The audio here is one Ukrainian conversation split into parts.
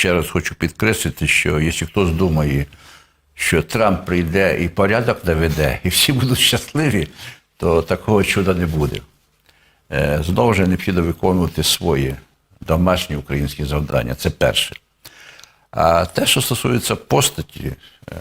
ще раз хочу підкреслити, що якщо хтось думає, що Трамп прийде і порядок наведе, і всі будуть щасливі, то такого чуда не буде. Е, Знову ж необхідно виконувати свої домашні українські завдання. Це перше. А те, що стосується постаті е,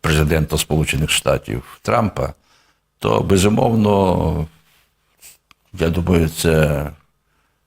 президента Сполучених Штатів Трампа, то безумовно, я думаю, це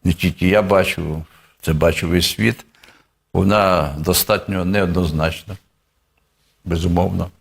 не тільки я бачу, це бачу весь світ. Вона достатньо неоднозначна, безумовно,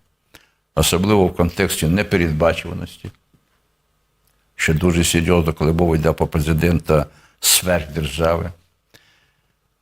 особливо в контексті непередбачуваності, що дуже серйозно, коли мова йде про президента сверхдержави.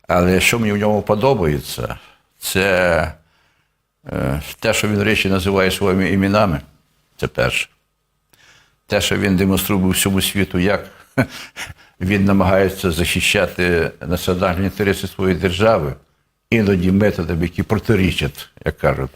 Але що мені в ньому подобається, це е, те, що він речі називає своїми іменами. Це перше. Те, що він демонструє всьому світу, як він намагається захищати національні інтереси своєї держави, іноді методам, які протирічать, як кажуть,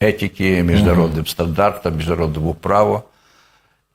етики, міжнародним стандартам, міжнародному праву.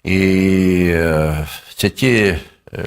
І е, це ті, е,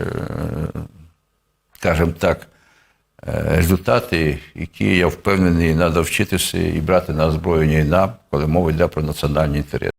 скажімо так, е, результати, які я впевнений, треба вчитися і брати на озброєння і нам, коли мова йде про національні інтереси.